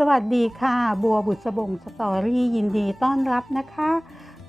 สวัสดีค่ะ บัวบุษบงสตอรี่ยินดีต้อนรับนะคะ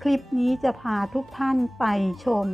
คลิปนี้จะพาทุกท่านไปชม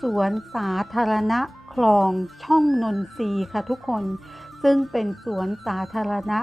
สวนสาธารณะคลองช่องนนทรีค่ะทุกคน ซึ่งเป็นสวนสาธารณะ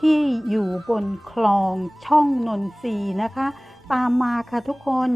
ที่อยู่บนคลองช่องนนทรีนะคะ ตามมาค่ะทุกคน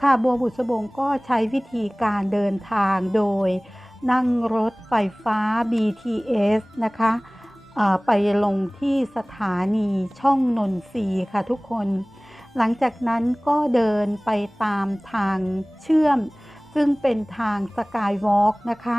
ค่ะบัวบุษบงก็ใช้วิธีการเดินทางโดย นั่งรถไฟฟ้า BTS นะคะ ไปลงที่สถานีช่องนนทรีค่ะทุกคน หลังจากนั้นก็เดินไปตามทางเชื่อม ซึ่งเป็นทางสกายวอล์กนะคะ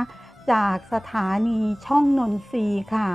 จากสถานีช่องนนทรีค่ะ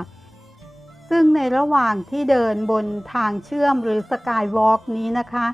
ซึ่งในระหว่างที่เดินบนทางเชื่อมหรือสกายวอล์กนี้นะคะ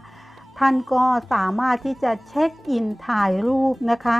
ท่านก็สามารถที่จะเช็คอินถ่ายรูปนะคะ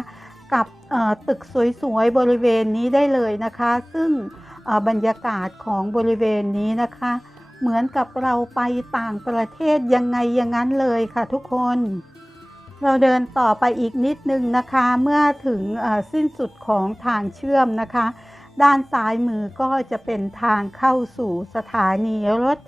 กับตึกสวยๆบริเวณนี้ได้เลยนะคะ ซึ่ง บรรยากาศของบริเวณนี้นะคะ เหมือนกับเราไปต่างประเทศยังไงอย่างนั้นเลยค่ะทุกคน เราเดินต่อไปอีกนิดนึงนะคะ เมื่อถึงสิ้นสุดของทางเชื่อมนะคะ ด้านซ้ายมือก็จะเป็นทางเข้าสู่สถานีรถ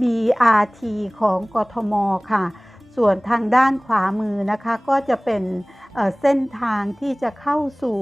BRT ของกทมค่ะ ส่วนทางด้านขวามือนะคะก็จะเป็นเส้นทางที่จะเข้าสู่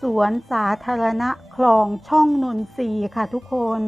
สวนสาธารณะคลองช่องนนทรีค่ะทุกคน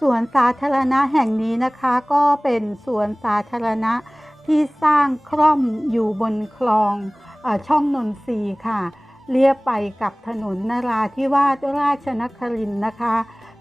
สวนสาธารณะแห่งนี้นะคะก็เป็นสวนสาธารณะที่สร้างคร่อมอยู่บนคลองอช่องนนทรีค่ะ เลียบไปกับถนนนราธิวาสราชนครินนะคะ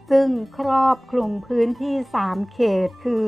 ซึ่งครอบคลุมพื้นที่ 3 เขตคือ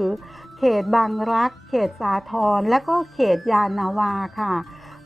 เขตบางรัก เขตสาทรและก็เขตยานนาวาค่ะ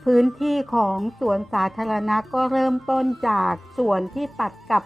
พื้นที่ของสวนสาธารณะก็เริ่มต้นจากส่วนที่ตัดกับ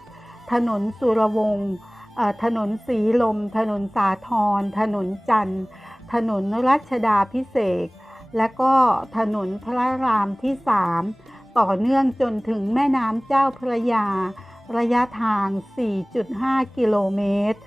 ถนนสุรวงศ์ถนนสีลม ถนนสาทร ถนนจันทร์ ถนนรัชดาพิเศษ และก็ถนนพระรามที่3ต่อเนื่องจนถึงแม่น้ำเจ้าพระยา ระยะทาง 4.5 กิโลเมตร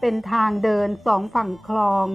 เป็นทางเดินสองฝั่งคลอง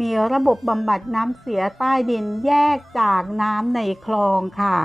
มีระบบบำบัดน้ำเสียใต้ดินแยกจากน้ำในคลองค่ะ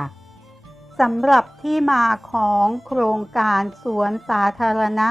สำหรับที่มาของโครงการสวนสาธารณะ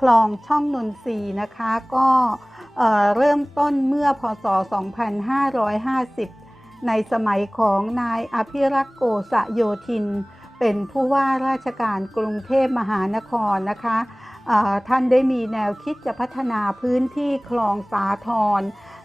คลองช่องนนทรีนะคะ ก็เอ่อเริ่มต้นเมื่อพศ 2550 ในสมัยของนายอภิรักษ์โกษโยธิน เป็นผู้ว่าราชการกรุงเทพมหานครนะคะท่านได้มีแนวคิดจะพัฒนาพื้นที่คลองสาทร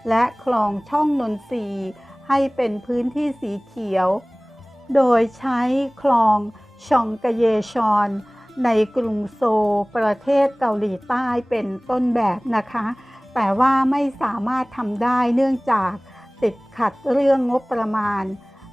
และคลองช่องนนทรีให้เป็นพื้นที่สีเขียว โดยใช้คลองชองกเยชอนในกรุงโซลประเทศเกาหลีใต้เป็นต้นแบบนะคะ แต่ว่าไม่สามารถทำได้เนื่องจากติดขัดเรื่องงบประมาณ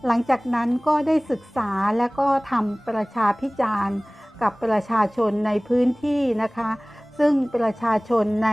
หลังจากนั้นก็ได้ศึกษาและก็ทำประชาพิจารณ์กับประชาชนในพื้นที่นะคะ ซึ่งประชาชนใน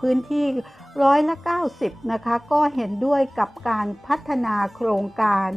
พื้นที่ ร้อยละ90 นะคะ ก็เห็นด้วยกับการพัฒนาโครงการ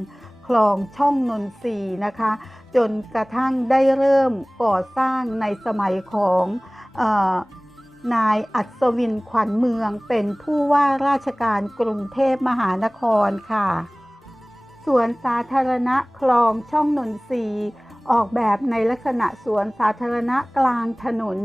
คลองช่องนนทรีนะคะ จนกระทั่งได้เริ่มก่อสร้างในสมัยของออนายอัศวินขวัญเมืองเป็นผู้ว่าราชการกรุงเทพมหานครค่ะสวนสาธารณะคลองช่องนนทรีออกแบบในลักษณะสวนสาธารณะกลางถนน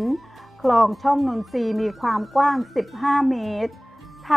คลองช่องนนทรีมีความกว้าง 15 เมตร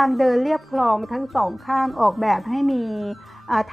างเดินเรียบคลองทั้งสองข้างออกแบบให้มี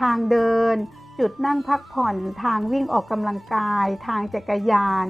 ทางเดิน จุดนั่งพักผ่อน ทางวิ่งออกกำลังกาย ทางจักรยาน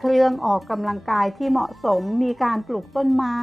เครื่องออกกำลังกายที่เหมาะสมมีการปลูกต้นไม้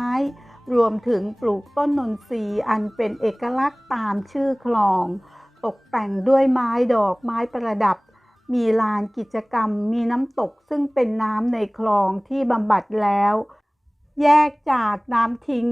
รวมถึงปลูกต้นนนทรีย์อันเป็นเอกลักษณ์ตามชื่อคลอง ตกแต่งด้วยไม้ดอกไม้ประดับ มีลานกิจกรรม มีน้ำตกซึ่งเป็นน้ำในคลองที่บำบัดแล้ว แยกจากน้ำทิ้ง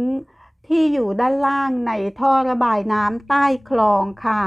ที่อยู่ด้านล่างในท่อระบายน้ำใต้คลองค่ะ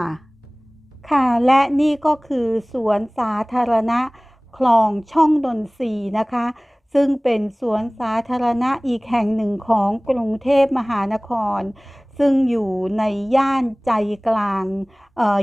ค่ะและนี่ก็คือสวนสาธารณะคลองช่องดนทรีนะคะ ซึ่งเป็นสวนสาธารณะอีกแห่งหนึ่งของกรุงเทพมหานคร ซึ่งอยู่ในย่านใจกลาง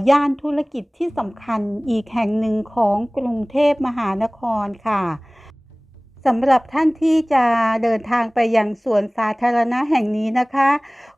ย่านธุรกิจที่สำคัญอีกแห่งหนึ่งของกรุงเทพมหานครค่ะ สำหรับท่านที่จะเดินทางไปยังสวนสาธารณะแห่งนี้นะคะ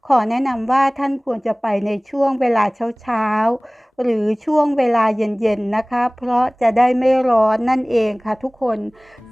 ขอแนะนำว่าท่านควรจะไปในช่วงเวลาเช้าๆ หรือช่วงเวลาเย็นๆนะคะ เพราะจะได้ไม่ร้อนนั่นเองค่ะทุกคน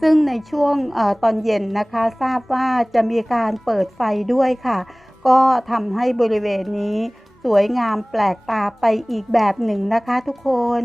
ซึ่งในช่วงอตอนเย็นนะคะ ทราบว่าจะมีการเปิดไฟด้วยค่ะ ก็ทำให้บริเวณนี้สวยงามแปลกตาไปอีกแบบหนึ่งนะคะทุกคน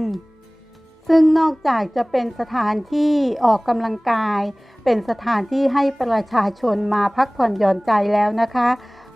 ซึ่งนอกจากจะเป็นสถานที่ออกกำลังกาย เป็นสถานที่ให้ประชาชนมาพักผ่อนหย่อนใจแล้วนะคะ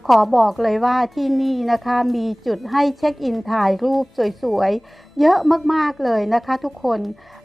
ขอบอกเลยว่าที่นี่นะคะมีจุดให้เช็คอินถ่ายรูปสวยๆ เยอะมากๆเลยนะคะทุกคน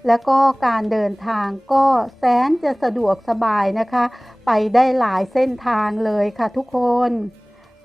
แล้วก็การเดินทางก็แสนจะสะดวกสบายนะคะ ไปได้หลายเส้นทางเลยค่ะทุกคน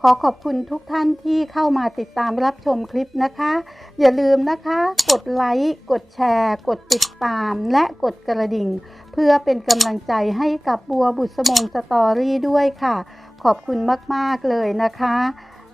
ขอขอบคุณทุกท่านที่เข้ามาติดตามรับชมคลิปนะคะ อย่าลืมนะคะ กดไลค์ กดแชร์ กดติดตาม และกดกระดิ่ง เพื่อเป็นกำลังใจให้กับบัวบุษมงสตอรี่ด้วยค่ะ ขอบคุณมาก ๆ เลยนะคะ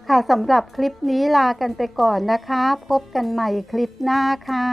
ค่ะสำหรับคลิปนี้ลากันไปก่อนนะคะ พบกันใหม่คลิปหน้าค่ะ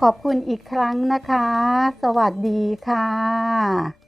ขอบคุณอีกครั้งนะคะ สวัสดีค่ะ